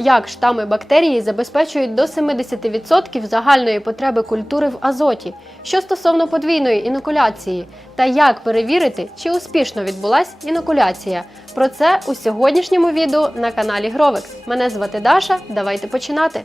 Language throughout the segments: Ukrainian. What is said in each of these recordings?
Як штами бактерії забезпечують до 70% загальної потреби культури в азоті, що стосовно подвійної інокуляції, та як перевірити, чи успішно відбулась інокуляція. Про це у сьогоднішньому відео на каналі Гровекс. Мене звати Даша. Давайте починати.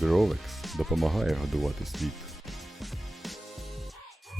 Гровекс допомагає годувати світ.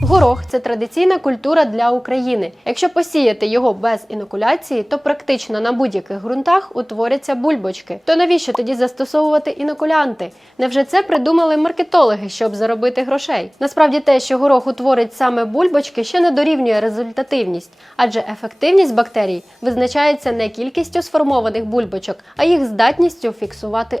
Горох це традиційна культура для України. Якщо посіяти його без інокуляції, то практично на будь-яких ґрунтах утворяться бульбочки. То навіщо тоді застосовувати інокулянти? Невже це придумали маркетологи, щоб заробити грошей? Насправді те, що горох утворить саме бульбочки, ще не дорівнює результативність, адже ефективність бактерій визначається не кількістю сформованих бульбочок, а їх здатністю фіксувати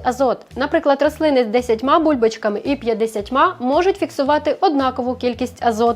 азот. Наприклад, рослини з 10 бульбочками і 50 можуть фіксувати однакову кількість азоту.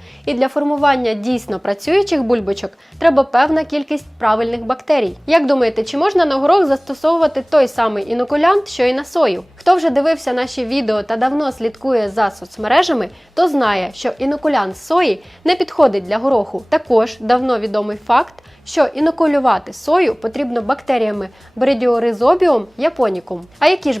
І для формування дійсно працюючих бульбочок треба певна кількість правильних бактерій. Як думаєте, чи можна на горох застосовувати той самий інокулянт, що і на сою? Хто вже дивився наші відео та давно слідкує за соцмережами, то знає, що інокулянт сої не підходить для гороху. Також давно відомий факт, що інокулювати сою потрібно бактеріями Bradiorizobиum japonicum. А які ж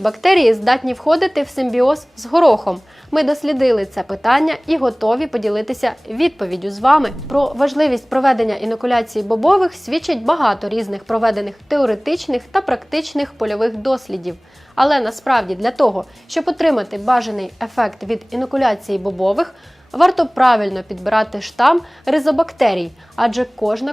бактерії здатні входити в симбіоз з горохом? Ми дослідили це питання і готові поділитися відповіддю з вами. Про важливість проведення інокуляції бобових свідчить багато різних проведених теоретичних та практичних польових дослідів. Але насправді для того, щоб отримати бажаний ефект від інокуляції бобових, варто правильно підбирати штам ризобактерій, адже кожна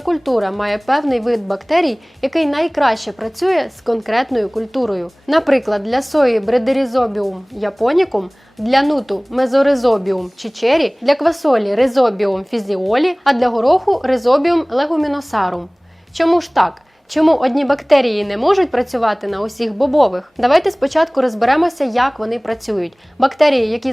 культура має певний вид бактерій, який найкраще працює з конкретною культурою. Наприклад, для сої Bradyrhizobium japonicum, для нуту Mesorhizobium chicheri, для квасолі Rhizobium physioli, а для гороху Rhizobium leguminosarum. Чому ж так? Чому одні бактерії не можуть працювати на усіх бобових? Давайте спочатку розберемося, як вони працюють. Бактерії, які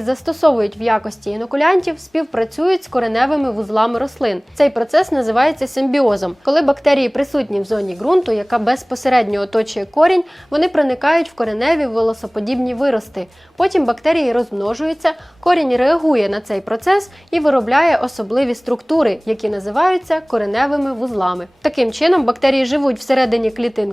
застосовують в якості інокулянтів, співпрацюють з кореневими вузлами рослин. Цей процес називається симбіозом. Коли бактерії присутні в зоні ґрунту, яка безпосередньо оточує корінь, вони проникають в кореневі волосоподібні вирости. Потім бактерії розмножуються, корінь реагує на цей процес і виробляє особливі структури, які називаються кореневими вузлами. Таким чином, бактерії живуть всередині клітин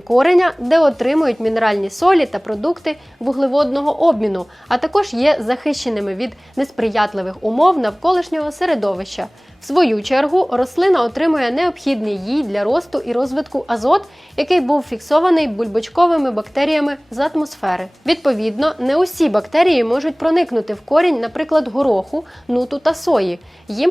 кореня, де отримують мінеральні солі та продукти вуглеводного обміну, а також є захищеними від несприятливих умов навколишнього середовища. В свою чергу рослина отримує необхідний їй для росту і розвитку азот, який був фіксований бульбочковими бактеріями з атмосфери. Відповідно, не усі бактерії можуть проникнути в корінь, наприклад, гороху, нуту та сої. Їм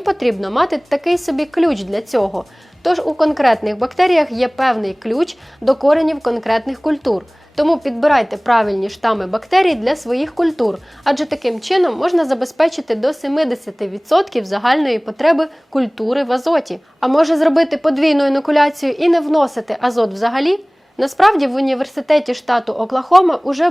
потрібно мати такий собі ключ для цього. Тож у конкретних бактеріях є певний ключ до коренів конкретних культур. Тому підбирайте правильні штами бактерій для своїх культур, адже таким чином можна забезпечити до 70% загальної потреби культури в азоті. А може зробити подвійну інокуляцію і не вносити азот взагалі? Насправді в університеті штату Оклахома вже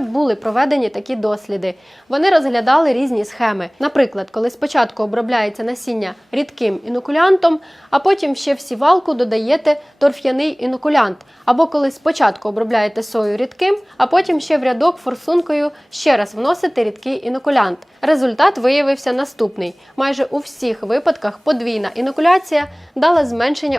були проведені такі досліди. Вони розглядали різні схеми. Наприклад, коли спочатку обробляється насіння рідким інокулянтом, а потім ще в сівалку додаєте торф'яний інокулянт. Або коли спочатку обробляєте сою рідким, а потім ще в рядок форсункою ще раз вносите рідкий інокулянт. Результат виявився наступний: майже у всіх випадках подвійна інокуляція дала зменшення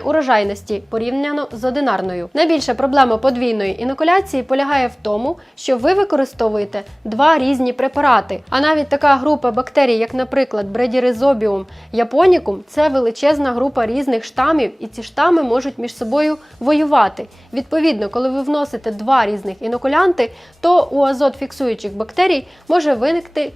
урожайності порівняно з одинарною. Найбільша проблема подвійної інокуляції полягає в тому, що ви використовуєте два різні препарати. А навіть така група бактерій, як, наприклад, Bradyrhizobium japonicum, це величезна група різних штамів, і ці штами можуть між собою воювати. Відповідно, коли ви вносите два різних інокулянти, то у азот фіксуючих бактерій може виникти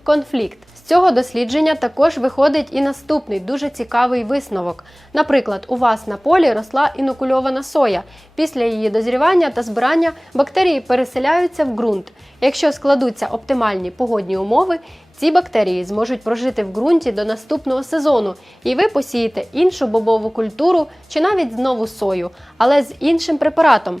конфлікт. З цього дослідження також виходить і наступний дуже цікавий висновок. Наприклад, у вас на полі росла інокульована соя. Після її дозрівання та збирання бактерії переселяються в ґрунт. Якщо складуться оптимальні погодні умови, ці бактерії зможуть прожити в ґрунті до наступного сезону, і ви посієте іншу бобову культуру чи навіть знову сою, але з іншим препаратом,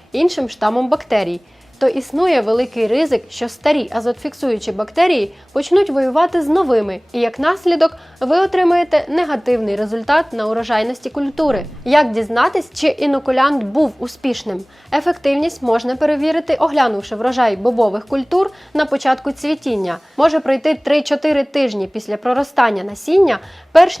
іншим штамом бактерій то існує великий ризик, що старі азотфіксуючі бактерії почнуть воювати з новими, і як наслідок ви отримаєте негативний результат на урожайності культури. Як дізнатись, чи інокулянт був успішним? Ефективність можна перевірити, оглянувши врожай бобових культур на початку цвітіння. Може пройти 3-4 тижні після проростання насіння, перш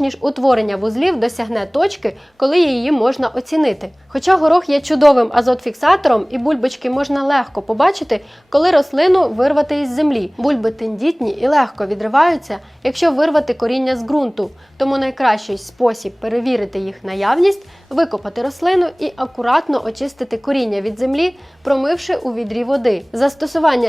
ніж утворення вузлів досягне точки, коли її можна оцінити. Хоча горох є чудовим азотфіксатором і бульбочки можна легко побачити, коли рослину вирвати із землі. Бульби тендітні і легко відриваються, якщо вирвати коріння з ґрунту. Тому найкращий спосіб перевірити їх наявність викопати рослину і акуратно очистити коріння від землі, промивши у відрі води. Застосування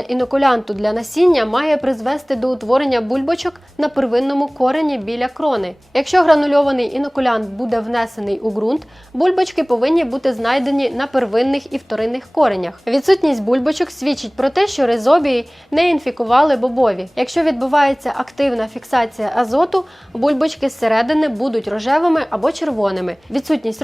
інокулянту для насіння має призвести до утворення бульбочок на первинному корені біля крони. Якщо гранульований інокулянт буде внесений у ґрунт, бульбочки повинні бути знайдені на первинних і вторинних коренях. Відсутність бульбочок свідчить про те, що ризобії не інфікували бобові. Якщо відбувається активна фіксація азоту, бульбочки зсередини будуть рожевими або червоними. Відсутність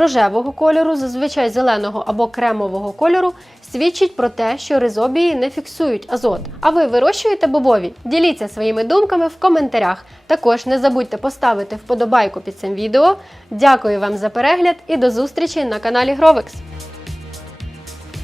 рожевого кольору, зазвичай зеленого або кремового кольору, свідчить про те, що ризобії не фіксують азот. А ви вирощуєте бобові? Діліться своїми думками в коментарях. Також не забудьте поставити вподобайку під цим відео. Дякую вам за перегляд і до зустрічі на каналі Гровекс.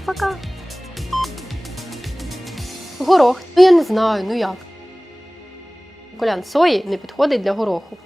Пока! Горох. Ну я не знаю, ну як. Колян сої не підходить для гороху.